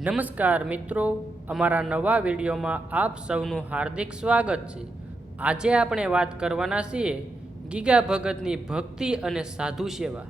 નમસ્કાર મિત્રો, અમારા નવા વિડીયોમાં આપ સૌનું હાર્દિક સ્વાગત છે. આજે આપણે વાત કરવાના છીએ ગીગા ભગતની ભક્તિ અને સાધુ સેવા.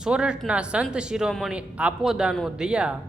સોરઠના સંત શિરોમણી આપોદાનો દયા,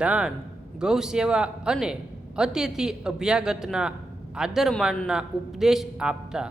દાન ગૌ સેવા અને અતિથિ અભ્યાગતના આદરમાનના ઉપદેશ આપતા.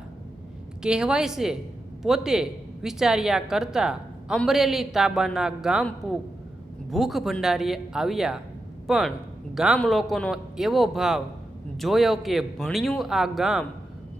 કહેવાય છે, પોતે વિચાર્યા કરતા અમરેલી તાબાના ગામ પૂક ભૂખ ભંડારીએ આવ્યા, પણ ગામ લોકોનો એવો ભાવ જોયો કે ભણ્યું આ ગામ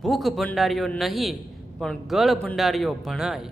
ભૂખ ભંડારીઓ નહીં, પણ ગળ ભંડારીઓ ભણાય.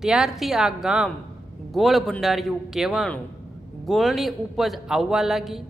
ત્યારથી આ ગામ ગોળ ભંડારિયું કહેવાનું ગોળની ઉપજ આવવા લાગી.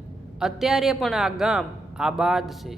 અત્યારે પણ આ ગામ આબાદ છે.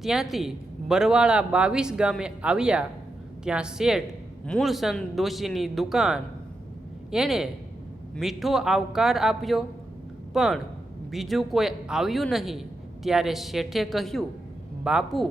ત્યાંથી બરવાળા બાવીસ ગામે આવ્યા. ત્યાં શેઠ મૂળસન દોશીની દુકાન. એણે મીઠો આવકાર આપ્યો પણ બીજું કોઈ આવ્યું નહીં ત્યારે શેઠે કહ્યું, બાપુ,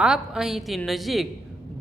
આપ અહીંથી નજીક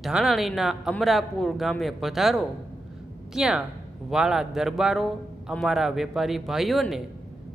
ધાણાણીના અમરાપુર ગામે પધારો. ત્યાં વાળા દરબારો અમારા વેપારી ભાઈઓને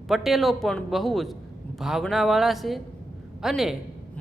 પટેલો પણ બહુ જ ભાવનાવાળા છે અને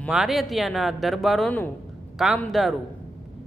મારે ત્યાંના દરબારોનું કામદારું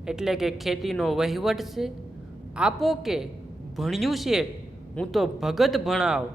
એટલે કે ખેતીનો વહીવટ છે. આપો કે ભણ્યું શેઠ હું તો ભગત ભણાવ,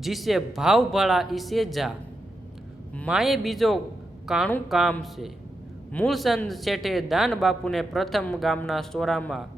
જીસે ભાવ ભળા ઈસે જા. માએ બીજો કાણું કામ છે. મૂળસંદ શેઠે દાન બાપુને પ્રથમ ગામના સોરામાં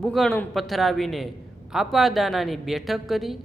બુગણું પથરાવીને આપાદાનાની બેઠક કરી.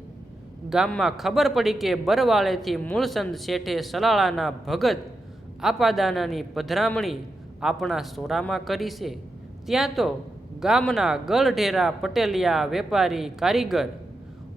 ગામમાં ખબર પડી કે બરવાળેથી મૂળસંદ શેઠે સલાળાના ભગત આપાદાનાની પધરામણી આપણા સોરામાં કરી છે. ત્યાં તો ગામના ગળઢેરા પટેલિયા વેપારી કારીગર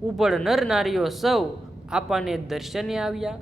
ઉબળ નર નારીઓ સૌ આપાને દર્શને આવ્યા.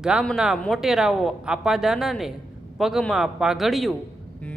ગામના મોટેરાઓ આપાદાનાને પગમાં પાઘડિયું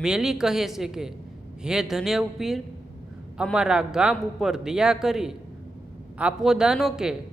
મેલી કહે છે કે, હે ધનેવ પીર, અમારા ગામ ઉપર દયા કરી. આપો દાનો કે,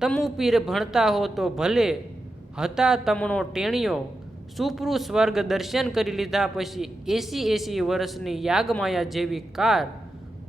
તમુ પીર ભણતા હો તો ભલે. હતા તમણો ટેણીઓ સુપરું સ્વર્ગ દર્શન કરી લીધા પછી એસી એસી વર્ષની યાગમાયા જેવી કાર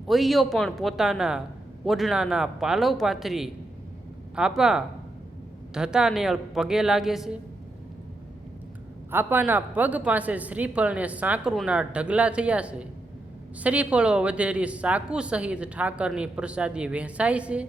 ઓઈયો પણ પોતાના ઓઢણાના પાલવ પાથરી આપા ધતાને પગે લાગે છે. આપાના પગ પાસે શ્રીફળને સાંકરુના ઢગલા થયા છે. શ્રીફળો વધેરી સાકુ સહિત ઠાકરની પ્રસાદી વહેંચાય છે.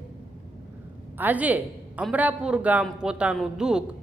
આજે અમરાપુર ગામ પોતાનું દુઃખ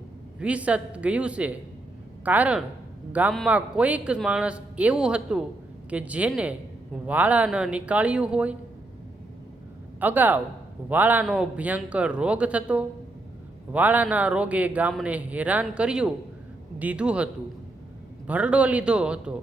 વિસત ગયું છે. કારણ ગામમાં કોઈક માણસ એવું હતું કે જેને વાળા ન નીકાળ્યું હોય. અગાઉ વાળાનો ભયંકર રોગ થતો, વાળાના રોગે ગામને હેરાન કર્યું, દીધું હતું, ભરડો લીધો હતો.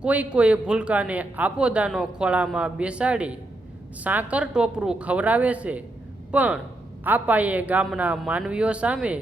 કોઈ કોઈ ભૂલકાને આપોદાનો ખોળામાં બેસાડી સાકર ટોપરું ખવરાવે છે, પણ આપાએ ગામના માનવીઓ સામે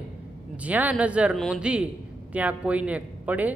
જ્યાં નજર નોંધી ત્યાં કોઈને પડે?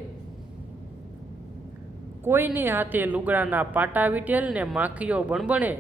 કોઈની હાથે લુગડાના પાટા વીટેલને માખીઓ બણબણે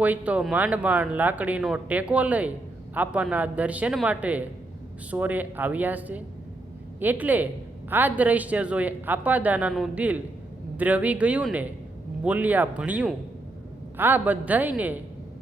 કોઈ તો માંડ માંડ લાકડીનો ટેકો લઈ આપણના દર્શન માટે સોરે આવ્યા છે. એટલે આ દ્રશ્ય જોઈ આપાદાનાનું દિલ દ્રવી ગયું ને બોલ્યા ભણ્યું, આ બધાયને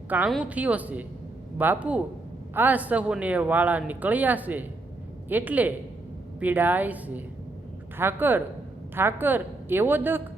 કાણું થયો છે. બાપુ, આ સહુને વાળા નીકળ્યા છે. એટલે પીડાય છે. ઠાકર ઠાકર, એવો દખ?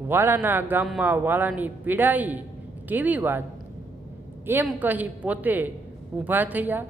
વાળાના ગામમાં વાળાની પીડાઈ કેવી વાત? એમ કહી પોતે ઊભા થયા,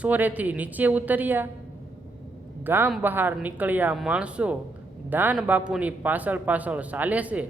સોરેથી નીચે ઉતર્યા. ગામ બહાર નીકળ્યા માણસો દાન બાપુની પાછળ પાછળ ચાલે છે.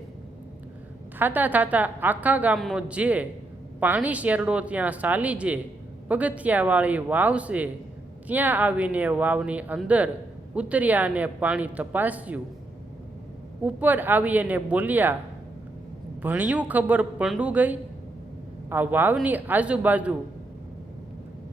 થાતા થાતા આખા ગામનો જે પાણી શેરડો ત્યાં ચાલી જે પગથિયાવાળી વાવ છે, ત્યાં આવીને વાવની અંદર ઉતર્યા અને પાણી તપાસ્યું. ઉપર આવી અને બોલ્યા ભણ્યું ખબર પંડું ગઈ. આ વાવની આજુબાજુ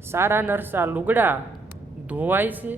સારા નરસા લુગડા ધોવાય છે.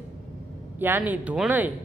ત્યાંની ધોણઈ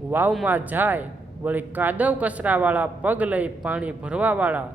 વાવમાં જાય, વળી કાદવ કચરાવાળા પગ લઈ પાણી ભરવાવાળા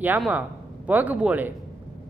યામાં પગ બોળે.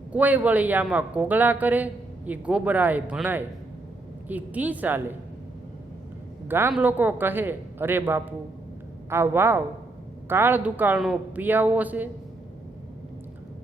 કોઈ વળી યામાં કોગળા કરે એ ગોબરાય ભણાય. એ કી ચાલે? ગામ લોકો કહે, અરે બાપુ, આ વાવ કાળ દુકાળનો પિયાવો છે.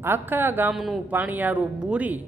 આખા ગામનું પાણીયારું બૂરી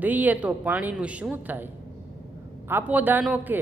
દઈએ તો પાણીનું શું થાય? આપો દાનો કે,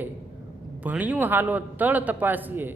ભણ્યું હાલો તળ તપાસીએ,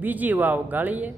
બીજી વાવ ગાળીએ.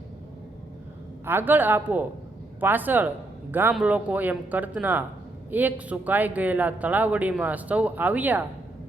આગળ આપો, પાછળ ગામ લોકો એમ કરતના એક સુકાઈ ગયેલા તળાવડીમાં સૌ આવ્યા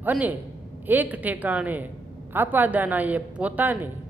અને એક ઠેકાણે આપાદાનાએ પોતાની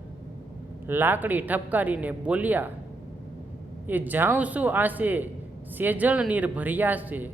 લાકડી ઠપકારીને બોલ્યા, એ જાઉં શું આશે, સેજળ નીર ભર્યાશે,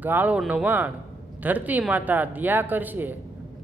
ગાળો નવાણ, ધરતી માતા દયા કરશે,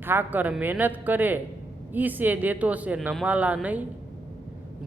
ઠાકર મહેનત કરે, ઈ સે દેતો છે નમાલા નહીં.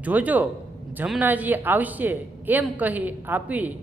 જોજો, જમનાજી આવશે એમ કહી આપી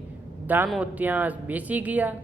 દાનો ત્યાં બેસી ગયા.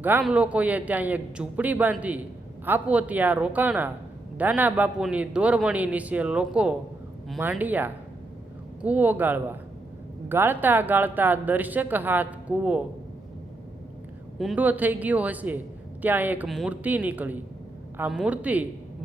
ગામ લોકોએ ત્યાં એક ઝૂંપડી બાંધી, આપો ત્યાં રોકાણા, દાના બાપુની દોરવણી નીચે લોકો માંડ્યા, કૂવો ગાળવા. ગાળતા ગાળતા દર્શક હાથ કૂવો. ઊંડો થઈ ગયો હશે ત્યાં એક મૂર્તિ નીકળી. આ મૂર્તિ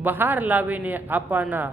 બહાર લાવીને આપાના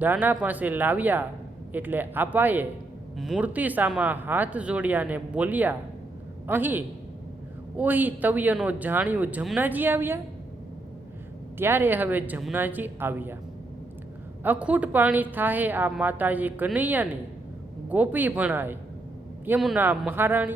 દાના પાસે લાવ્યા એટલે આપાએ મૂર્તિ સામા હાથ જોડ્યાને બોલ્યા, અહીં ઓહી તવ્યનો જાણ્યું જમનાજી આવ્યા? ત્યારે હવે જમનાજી આવ્યા. અખૂટ પાણી થાહે આ માતાજી કનૈયાને. ગોપી ભણાય. એમના મહારાણી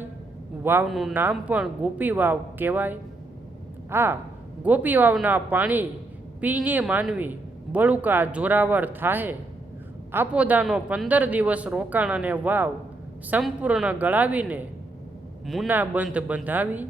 વાવનું નામ પણ ગોપી વાવ કહેવાય. આ ગોપી વાવના પાણી પીને માનવી બળુકા જોરાવર થાહે. આપોદાનો પંદર દિવસ રોકાણ અને વાવ સંપૂર્ણ ગળાવીને મુના બંધ બંધાવી.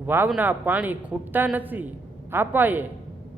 વાવના પાણી ખૂટતા નથી. આપાએ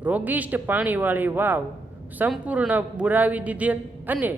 રોગિષ્ટ પાણીવાળી વાવ સંપૂર્ણ બુરાવી દીધેલ અને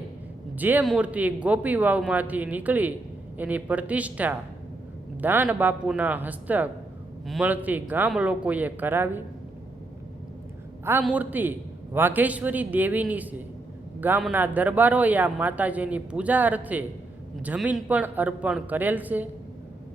જે મૂર્તિ ગોપી વાવમાંથી નીકળી એની પ્રતિષ્ઠા દાન બાપુના હસ્તક મળતી ગામ લોકોએ કરાવી. આ મૂર્તિ વાઘેશ્વરી દેવીની છે. ગામના દરબારોએ આ માતાજીની પૂજા અર્થે જમીન પણ અર્પણ કરેલ છે.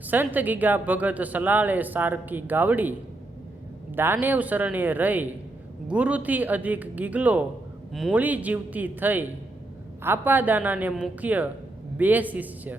સંત ગીગા ભગત સલાળે સારકી ગાવડી, દાનેવ શરણે રહી ગુરુથી અધિક ગીગલો મૂળી જીવતી થઈ આપાદાનાને મુખ્ય બે શિષ્ય.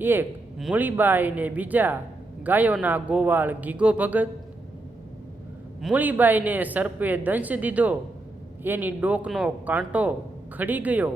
એક મૂળીબાઈ ને બીજા ગાયોના ગોવાળ ગીગો ભગત. મૂળીબાઈને સર્પે દંશ દીધો. એની ડોકનો કાંટો ખડી ગયો.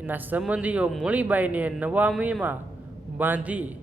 એના સંબંધીઓ મૂળીબાઈને નવામીમાં બાંધી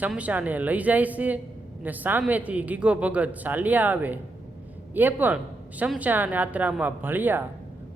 શમશાને લઈ જાય છે ને સામેથી ગીગો ભગત ચાલ્યા આવે. એ પણ શમશાન યાત્રામાં ભળ્યા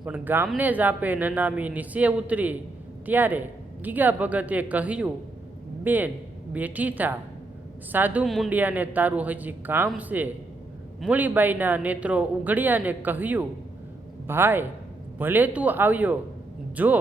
પણ ગામને જ આપે નનામી નીચે ઉતરી. ત્યારે ગીગા ભગતે કહ્યું, બેન, બેઠી થા. સાધુ મુંડિયાને તારું હજી કામ છે. મૂળીબાઈના નેત્રો ઉઘડ્યાને કહ્યું, ભાઈ, ભલે તું આવ્યો, જો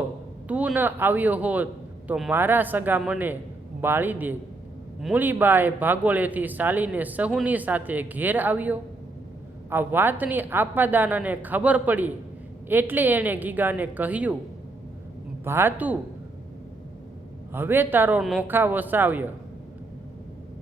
તું ન આવ્યો હોત તો મારા સગા મને બાળી દે. મૂળીબાએ ભાગોળેથી ચાલીને સહુની સાથે ઘેર આવ્યો. આ વાતની આપાદાનાને ખબર પડી એટલે એણે ગીગાને કહ્યું, ભાતું, હવે તારો નોખા વસાવ્યો.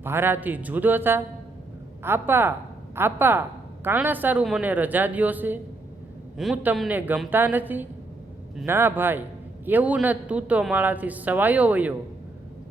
ભારાથી જુદો થા. આપા આપા, કાણા સારું મને રજા દ્યો છે. હું તમને ગમતા નથી. ના ભાઈ, એવું ન તું તો માળાથી સવાયો વયો.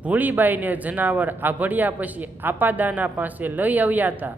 ભૂળીબાઈને જનાવર આભળ્યા પછી આપાદાના પાસે લઈ આવ્યા હતા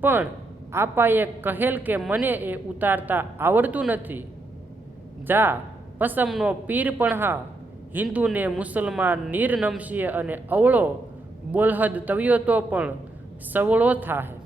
પણ આપાએ કહેલ કે મને એ ઉતારતા આવડતું નથી. જા, પસમનો પીર પણ હા. હિન્દુને મુસલમાન નિર્નમશીય અને અવળો બોલહદ તવ્યો તો પણ સવળો થાહે.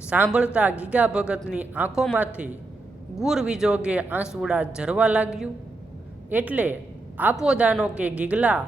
સાંભળતા ગીગા ભગતની આંખોમાંથી ગુર વિજોગે આંસુડા ઝરવા લાગ્યું. એટલે આપો દાનો કે ગીગલા,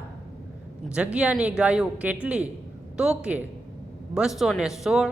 જગ્યાની ગાયો કેટલી તો કે બસો ને સોળ,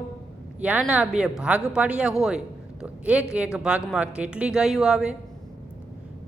યાના બે ભાગ પાડ્યા હોય તો એક એક ભાગમાં કેટલી ગાયો આવે?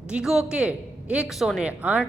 ગીગો કે એકસો ને આઠ?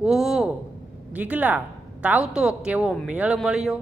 ઓહો, ગીગલા, તાવ તો કેવો મેળ મળ્યો?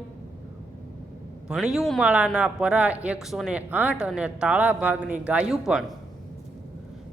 ભણ્યું માળાના પરા એકસો ને આઠ અને તાળા ભાગની ગાયું પણ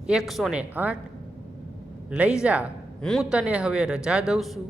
એકસો ને આઠ? લઈ જા, હું તને હવે રજા દઉં છું.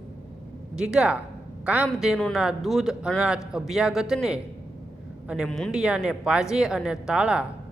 ગીગા, કામધેનુના દૂધ અનાથ અભ્યાગતને અને મુંડિયાને પાજે અને તાળા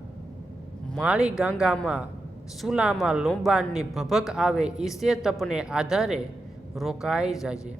માળી ગાંગામાં સુલામાં લોંબાણની ભભક આવે ઈસે તપને આધારે રોકાઈ જાજે.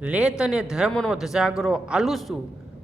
લે તને ધર્મનો ધજાગરો આલુસુ.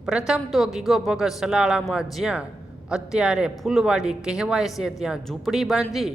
પ્રથમ તો ગીગો ભગત સલાળામાં જ્યાં અત્યારે ફૂલવાડી કહેવાય છે ત્યાં ઝૂંપડી બાંધી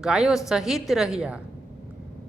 ગાયો સહિત રહ્યા.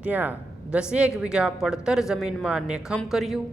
ત્યાં દસેક વીઘા પડતર જમીનમાં નેખમ કર્યું.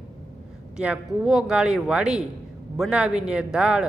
ત્યાં કૂવો ગાળી વાડી બનાવીને દાળ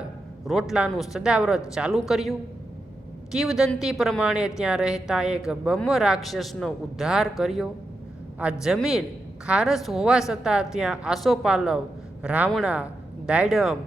રોટલાનું સદાવ્રત ચાલુ કર્યું. કિવદંતી પ્રમાણે ત્યાં રહેતા એક બ્રહ્મ રાક્ષસનો ઉદ્ધાર કર્યો. આ જમીન ખારસ હોવા છતાં ત્યાં આસોપાલવ, રાવણા, દાયડમ,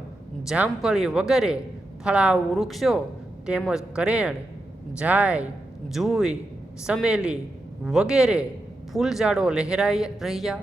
જામફળી વગેરે ફળાવ વૃક્ષો તેમજ કરેણ, જાય, જુઈ, સમેલી વગેરે ફૂલઝાડો લહેરાઈ રહ્યા.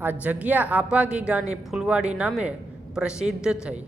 આ જગ્યા આપા ગીગાની ફૂલવાડી નામે પ્રસિદ્ધ થઈ.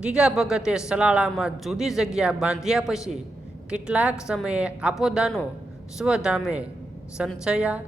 ગીગા ભગતે સલાળામાં જુદી જગ્યા બાંધ્યા પછી કેટલાક સમયે આપોદાનો સ્વધામે સંચયા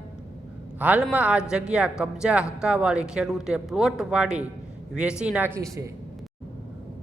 હાલમાં આ જગ્યા કબજા હક્કાવાળી ખેડૂતે પ્લોટ વાડી વેચી નાખી છે.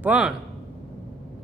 પણ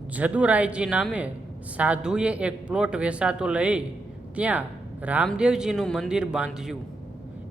જદુરાયજી નામે સાધુએ એક પ્લોટ વેચાતો લઈ ત્યાં રામદેવજીનું મંદિર બાંધ્યું.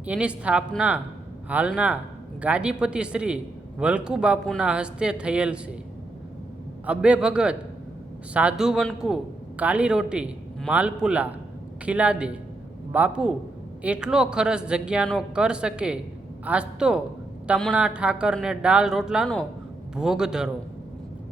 એની સ્થાપના હાલના ગાદીપતિ શ્રી વલ્કુ બાપુના હસ્તે થયેલ છે. અબે ભગત સાધુ વનકુ કાલી રોટી માલપુલા ખીલાદે બાપુ એટલો ખરસ જગ્યાનો કર શકે આજ તો તમણા ઠાકરને દાલ રોટલાનો ભોગ ધરો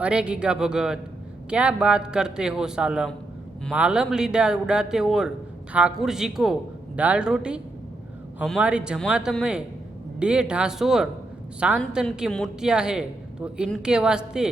અરે ગીગા ભગત क्या बात करते हो सालम मालम लीदा उड़ाते और ठाकुर जी को दाल रोटी हमारी जमात में डे ढासोर शांतन की मूर्तियाँ है तो इनके वास्ते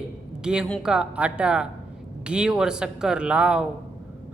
गेहूं का आटा घी और शक्कर लाओ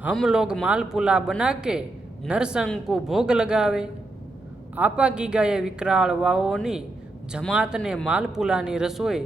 हम लोग मालपुला बना के नरसंग को भोग लगावे આપા ગીગાએ વિકરાળ વાવોની જમાતને માલપુલાની રસોઈ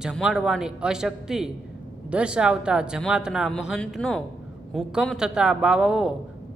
જમાડવાની અશક્તિ દર્શાવતા જમાતના મહંતનો હુકમ થતા બાવાઓ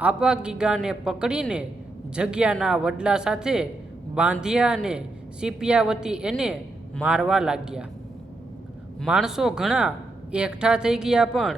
આપા ગીગાને પકડીને જગ્યાના વડલા સાથે બાંધ્યા અને સીપિયાવતી એને મારવા લાગ્યા માણસો ઘણા એકઠા થઈ ગયા પણ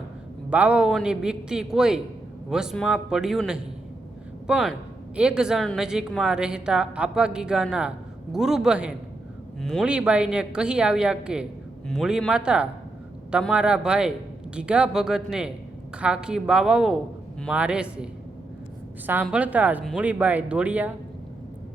બાવાઓની બીકથી કોઈ વશમાં પડ્યું નહીં. પણ એક જણ નજીકમાં રહેતા આપા ગીગાના ગુરુ બહેન મૂળીબાઈને કહી આવ્યા કે, મૂળી માતા, તમારા ભાઈ ગીગા ભગતને ખાખી બાવાઓ મારે છે. સાંભળતા જ મૂળીબાઈ દોડ્યા.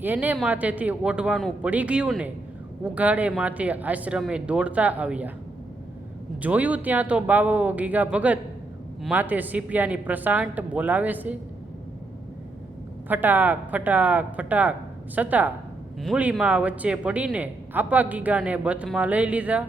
એને માથેથી ઓઢવાનું પડી ગયું ને ઉઘાડે માથે આશ્રમે દોડતા આવ્યા. જોયું ત્યાં તો બાવાઓ ગીગા ભગત માથે સીપિયાની પ્રશાંત બોલાવે છે. ફટાક ફટાક ફટાક છતાં મૂળીમાં વચ્ચે પડીને આપા ગીગાને બથમાં લઈ લીધા.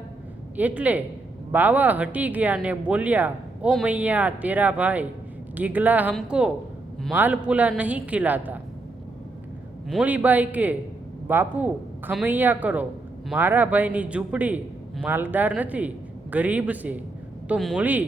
એટલે બાવા હટી ગયા ને બોલ્યા, ઓ મૈયા, તેરા ભાઈ, ગીગલા હમકો માલપુલા નહીં ખીલાતા. મૂળીબાઈ કે, બાપુ, ખમૈયા કરો, મારા ભાઈની ઝૂંપડી માલદાર નથી. ગરીબ છે, તો મૂળી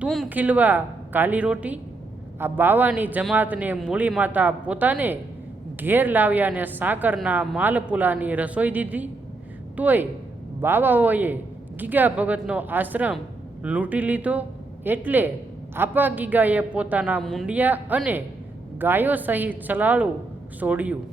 તુમ ખીલવા કાલી રોટી? આ બાવાની જમાતને મૂળી માતા પોતાને ઘેર લાવ્યા ને સાકરના માલપુલાની રસોઈ દીધી? તોય બાવાઓએ ગીગા ભગતનો આશ્રમ લૂંટી લીધો, એટલે આપા ગીગાએ પોતાના મુંડિયા અને ગાયો સહિત ચલાળું છોડ્યું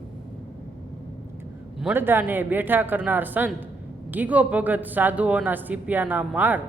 મળદાને બેઠા કરનાર સંત ગીગો ભગત સાધુઓના સીપિયાના માર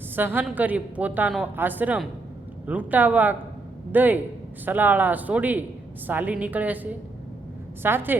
સહન કરી પોતાનો આશ્રમ લૂંટાવા દઈ સલાળા છોડી ચાલી નીકળે છે. સાથે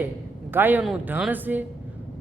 ગાયોનું ધણ છે,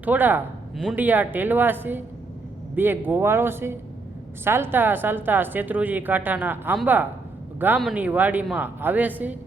થોડા મુંડિયા ટેલવા છે, બે ગોવાળો છે. ચાલતા ચાલતા શેત્રુજી કાંઠાના આંબા ગામની વાડીમાં આવે છે.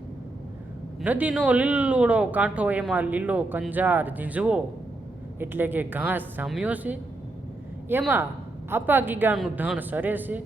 નદીનો લીલોડો કાંઠો એમાં લીલો કંજાર ઝીંઝવો એટલે કે ઘાસ જામ્યો છે. એમાં આપા ગીગાનું ધણ સરે છે.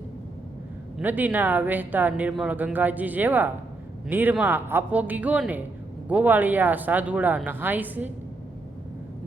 નદીના વહેતા નિર્મળ ગંગાજી જેવા નીરમાં આપો ગીગોને ગોવાળિયા સાધુડા નહાય છે.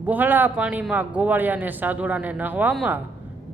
બહોળા પાણીમાં ગોવાળિયાને સાધુડાને નહવામાં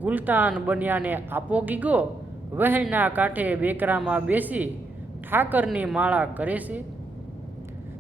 ગુલતાન બન્યાને આપો ગીગો વહેણના કાંઠે બેકરામાં બેસી ઠાકરની માળા કરે છે.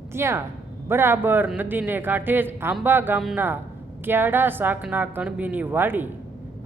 ત્યાં બરાબર નદીને કાંઠે જ આંબા ગામના ક્યાડા શાકના કણબીની વાડી.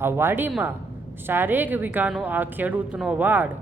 આ વાડીમાં ચારેક વીઘાનો આ ખેડૂતનો વાડ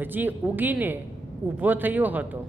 હજી ઉગીને ઊભો થયો હતો.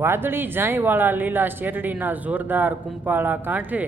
વાદળી જાંયવાળા લીલા શેરડીના જોરદાર કુંપાળા કાંઠે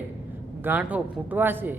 ગાંઠો ફૂટવાશે.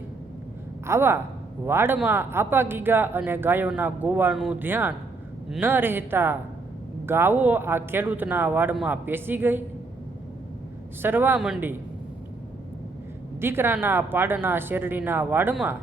આવા વાડમાં આપા ગીગા અને ગાયોના ગોવાળનું ધ્યાન ન રહેતા ગાવો આ ખેડૂતના વાડમાં પેસી ગઈ. સરવા મંડી દીકરાના પાડના શેરડીના વાડમાં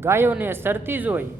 ગાયોને સરતી જોઈ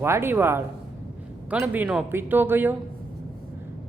વાડીવાળ કણબીનો પીતો ગયો.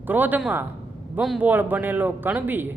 ક્રોધમાં બંબોળ બનેલો કણબી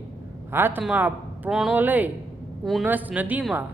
હાથમાં પ્રોણો લઈ ઉનસ નદીમાં,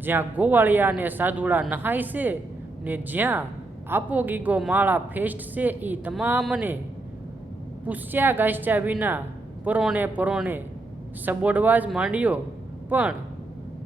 જ્યાં ગોવાળિયાને સાધુડા નહાય છે ને જ્યાં આપો ગીગો માળા ફેસ્ટ છે એ તમામને પૂછ્યા ગાસ્યા વિના પરોણે પરોણે સબોડવા જ માંડ્યો. પણ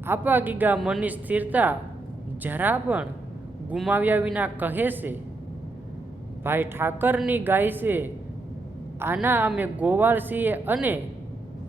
આપા ગીગા મનની સ્થિરતા જરા પણ ગુમાવ્યા વિના કહે છે, ભાઈ ઠાકરની ગાય છે, આના અમે ગોવાળ છીએ અને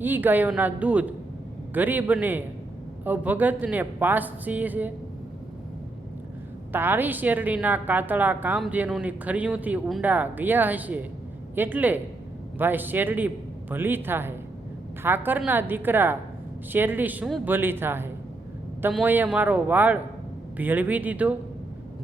ઈ ગાયોના દૂધ ગરીબને, અભગતને પાસ છીએ છે. તારી શેરડીના કાતળા કામધેનુની ખરીયુંથી ઊંડા ગયા હશે એટલે ભાઈ શેરડી ભલી થાહે. ઠાકરના દીકરા શેરડી શું ભલી થાહે? તમોએ મારો વાળ ભેળવી દીધો.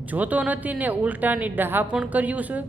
જોતો નથી ને ઉલટાની ડહા પણ કર્યું છે.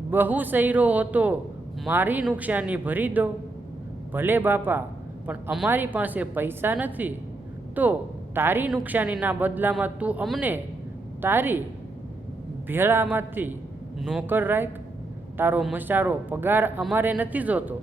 બહુ સૈરો હતો, મારી નુકસાની ભરી દો. ભલે બાપા, પણ અમારી પાસે પૈસા નથી. તો તારી નુકસાનીના બદલામાં તું અમને તારી ભેળામાંથી નોકર રાખ. તારો મસારો પગાર અમારે નથી જોતો.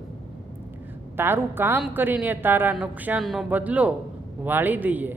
તારું કામ કરીને તારા નુકસાનનો બદલો વાળી દઈએ.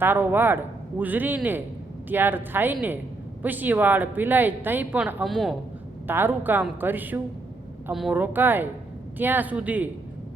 તારો વાળ ઉજરીને ત્યાર થાય ને પછી વાળ પીલાય તઈ પણ અમો તારું કામ કરશું. અમો રોકાય ત્યાં સુધી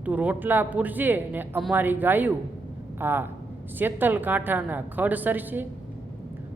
તું રોટલા પૂરજે ને અમારી ગાયું આ શેતલ કાંઠાના ખડ સરશે.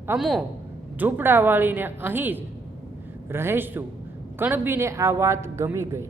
અમો ઝૂંપડા વાળીને અહીં જ રહીશું. કણબીને આ વાત ગમી ગઈ.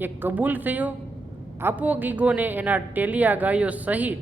એ કબૂલ થયો? આપો ગીગોને એના ટેલિયા ગાયો સહિત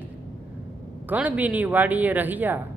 કણબીની વાડીએ રહ્યા.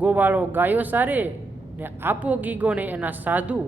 ગોવાળો ગાયો સારે ને આપો ગીગોને એના સાધુ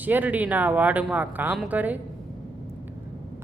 શેરડીના વાઢમાં કામ કરે.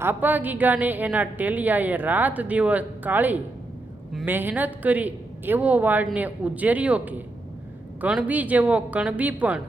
આપા ગીગાને એના ટેલિયાએ રાત દિવસ કાળી મહેનત કરી એવો વાડને ઉજેર્યો કે કણબી જેવો કણબી પણ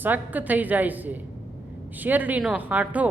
શક થઈ જાય છે. શેરડીનો હાંઠો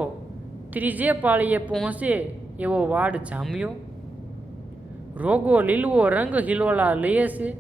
ત્રીજે પાળીએ પહોંચે એવો વાડ જામ્યો. રોગો લીલવો રંગ હિલોળા લઈએ છે.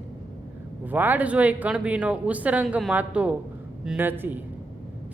વાડ જોઈ કણબીનો ઉસરંગ માતો નથી.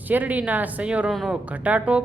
શેરડીના સંયોરોનો ઘટાટોપ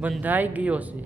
બંધાઈ ગયો છે.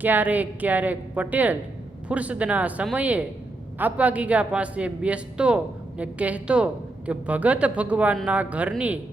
ક્યારેક ક્યારેક પટેલ ફુરસદના સમયે આપા ગીગા પાસે બેસતો ને કહેતો કે, ભગત ભગવાનના ઘરની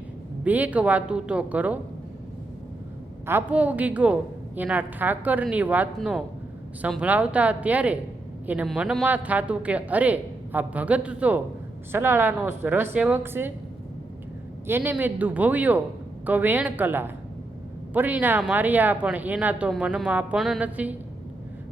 બેક વાતું તો કરો. આપો ગીગો એના ઠાકરની વાતનો સંભળાવતા ત્યારે એને મનમાં થતું કે, અરે, આ ભગત તો સલાળાનો રસેવક છે. એને મેં દુભવ્યો કવેણ કલા. પરિણામ માર્યા પણ એના તો મનમાં પણ નથી.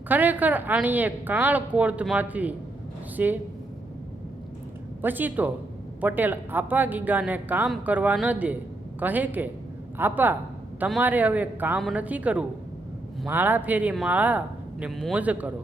ખરેખર આણીએ કાળ કોર્થમાંથી છે. પછી તો પટેલ આપા ગીગાને કામ કરવા ન દે. કહે કે, આપા, તમારે હવે કામ નથી કરવું. માળા ફેરી માળા ને મોજ કરો.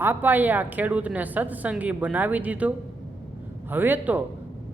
આપાએ આ ખેડૂતને સત્સંગી બનાવી દીધો. હવે તો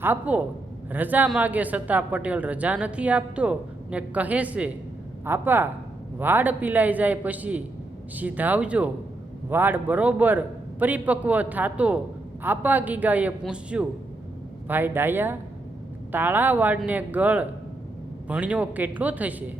આપો રજા માગે છતાં પટેલ રજા નથી આપતો ને કહે છે, આપા, વાડ પીલાઈ જાય પછી સીધાવજો. વાડ બરોબર પરિપક્વ થાતો આપા ગીગાએ પૂછ્યું, ભાઈ ડાયા, તાળા વાડને ગળ ભણ્યો કેટલો થશે?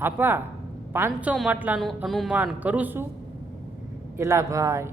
આપા, પાંચસો માટલાનું અનુમાન કરું છું? એલા ભાઈ,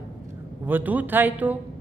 વધુ થાય તો?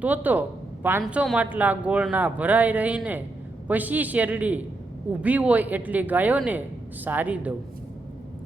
તો તો પાંચસો માટલા ગોળના ભરાઈ રહીને પછી શેરડી ઊભી હોય એટલી ગાયોને સારી દઉં.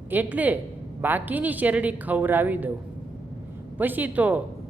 એટલે બાકીની શેરડી ખવડાવી દઉં. પછી તો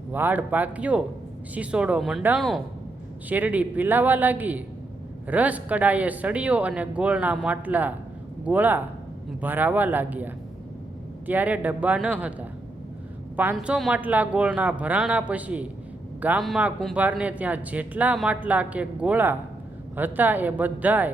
વાડ પાક્યો, સિસોડો મંડાણો, શેરડી પીલાવા લાગી. રસ કડાએ સળિયો અને ગોળના માટલા ગોળા ભરાવા લાગ્યા. ત્યારે ડબ્બા ન હતા. પાંચસો માટલા ગોળના ભરાણા પછી ગામમાં કુંભારને ત્યાં જેટલા માટલા કે ગોળા હતા એ બધાય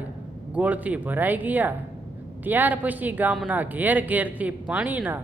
ગોળથી ભરાઈ ગયા. ત્યાર પછી ગામના ઘેર ઘેરથી પાણીના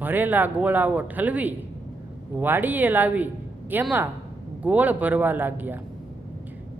ભરેલા ગોળાઓ ઠલવી, વાડીએ લાવી એમાં ગોળ ભરવા લાગ્યા.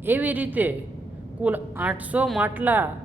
એવી રીતે કુલ આઠસો માટલા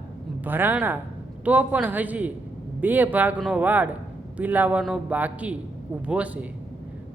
ભરાણા તો પણ હજી બે ભાગનો વાડ પીલાવાનો બાકી ઊભો છે.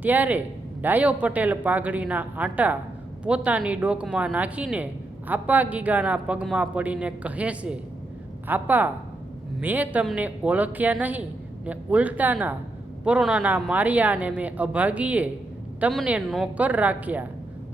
ત્યારે ડાયો પટેલ પાઘડીના આટા પોતાની ડોકમાં નાખીને આપા ગીગાના પગમાં પડીને કહે છે, આપા, મેં તમને ઓળખ્યા નહીં ને ઉલટાના પોરોણાના માર્યાને મેં અભાગીએ તમને નોકર રાખ્યા.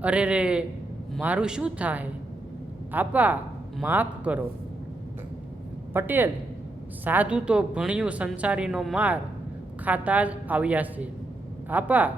અરે રે મારું શું થાય? આપા, માફ કરો. પટેલ સાધુ તો ભણ્યું સંસારીનો માર ખાતા જ આવ્યા છે. આપા,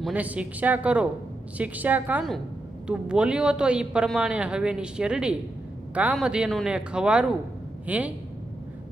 મને શિક્ષા કરો. શિક્ષા કાનું? તું બોલ્યો તો એ પ્રમાણે હવેની શેરડી કામધેનુને ખવારું, હે?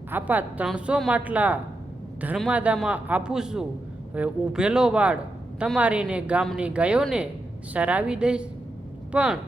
આપા, ત્રણસો માટલા ધર્માદામાં આપું છું. હવે ઊભેલો વાડ તમારીને ગામની ગાયોને સરાવી દઈશ. પણ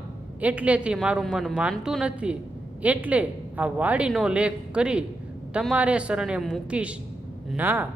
એટલેથી મારું મન માનતું નથી. એટલે આ વાડીનો લેખ કરી તમારે શરણે મૂકીશ. ના,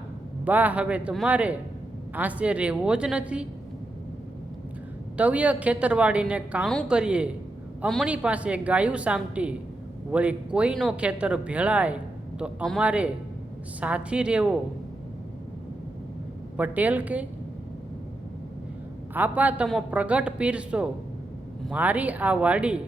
બા, હવે તમારે આશે રહેવો જ નથી. તવ્ય ખેતરવાડીને કાણું કરીએ. અમણી પાસે ગાયું સામટી. વળી કોઈનો ખેતર ભેળાય તો અમારે સાથી રહેવો. પટેલ કે, આપા તમો પ્રગટ પીરસો. મારી આ વાડી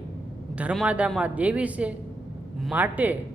ધર્માદામાં દેવી છે. માટે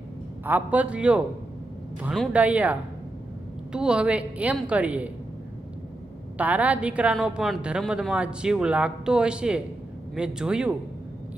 આપત લ્યો, ભણું ડાયા. તું હવે એમ કરીએ, તારા દીકરાનો પણ ધર્મદમાં જીવ લાગતો હશે. મેં જોયું,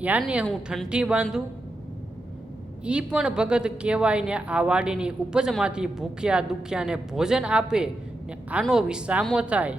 યાને હું ઠંઠી બાંધું? ઈ પણ ભગત કહેવાયને આ વાડીની ઉપજમાંથી ભૂખ્યા દુખ્યાને ભોજન આપે ને આનો વિસામો થાય.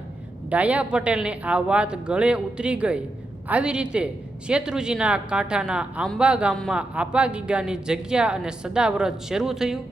ડાયા પટેલને આ વાત ગળે ઉતરી ગઈ. આવી રીતે શેત્રુજીના કાંઠાના આંબા ગામમાં આપા ગીગાની જગ્યા અને સદાવ્રત શરૂ થયું,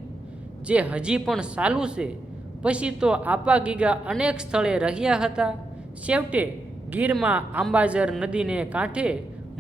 જે હજી પણ ચાલુ છે. પછી તો આપા ગીગા અનેક સ્થળે રહ્યા હતા. છેવટે ગીરમાં આંબાજર નદીને કાંઠે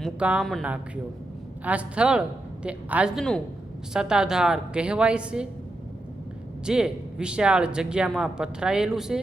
મુકામ નાખ્યો. આ સ્થળ તે આજનું સતાધાર કહેવાય છે, જે વિશાળ જગ્યામાં પથરાયેલું છે.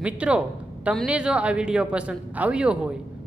મિત્રો, તમને જો આ વીડિયો પસંદ આવ્યો હોય